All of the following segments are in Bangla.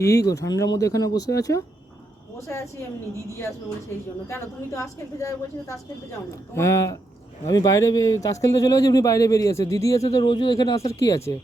কি গো ঠান্ডার মধ্যে এখানে বসে আছো? বসে আছি এমনি দিদি আসবে বলে সেই জন্য। কেন তুমি তো তাস খেলতে যাবে বলছিলে তাস খেলতে যাও না। হ্যাঁ আমি বাইরে তাস খেলতে চলে গেছি উনি বাইরে বেরিয়ে আছে। দিদি আছে তো রোজও এখানে আসার কি আছে?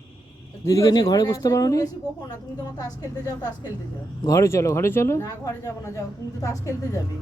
দিদিকে নিয়ে ঘরে বসতে পারো নি? বেশি না তুমি তোমার তাস খেলতে যাও তাস খেলতে যাও। ঘরে চলো ঘরে চলো। না ঘরে যাব না যাও তুমি তো তাস খেলতে যাবে।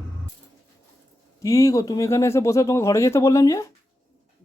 কি গো তুমি এখানে এসে বসে তোমাকে ঘরে যেতে বললাম যে?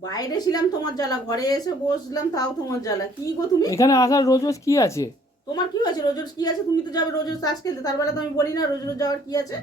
বাইরে ছিলাম তোমার জ্বালা ঘরে এসে বসলাম তাও তোমার জ্বালা। কি গো তুমি? এখানে আসার রোজ রোজ কি আছে? তোমার কি হয়েছে? রোজ রোজ কি আছে? তুমি তো যাবে রোজ রোজ তাস খেলতে। তার বেলা তো আমি বলি না রোজ রোজ যাওয়ার কি আছে?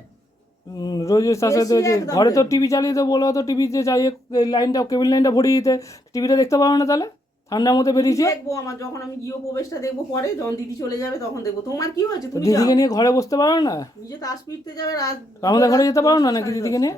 রোজ যে একদম ঘরে তো টিভি চালিয়ে তো বলো তো টিভিতে এই লাইনটা কেবিল লাইনটা ভরিয়ে দিতে। টিভিটা দেখতে পারো না তাহলে? ঠান্ডার মধ্যে বেরিয়েছে? দেখব আমার যখন আমি গৃহ প্রবেশটা দেখব পরে যখন দিদি চলে যাবে তখন দেখব। তোমার কি হয়েছে? তুমি দিদিকে নিয়ে ঘরে বসতে পারো না? নিজে তাস পিটতে যাবে রাত আমাদের ঘরে যেতে পারো না নাকি দিদিকে নিয়ে?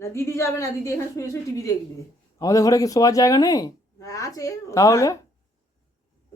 না দিদি যাবে না দিদি এখানে শুয়ে শুয়ে টিভি দেখবে। আমাদের ঘরে কি শোয়ার জায়গা নেই? হ্যাঁ আছে। তাহলে?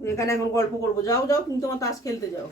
এখানে এখন গল্প করব। যাও যাও তুমি তোমার তাস খেলতে যাও।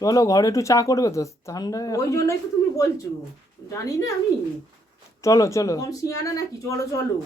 চলো ঘরে একটু চা করবে তো ঠান্ডা ওই জন্যই তো তুমি বলছো। জানি না আমি। চলো চলো। কম সিয়ানা নাকি? চলো চলো।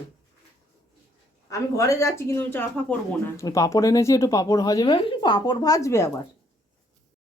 আমি ঘরে যাচ্ছি কিন্তু চা ফা করব না। পাঁপড় এনেছি একটু পাঁপড় ভাজবে। পাঁপড় ভাজবে আবার।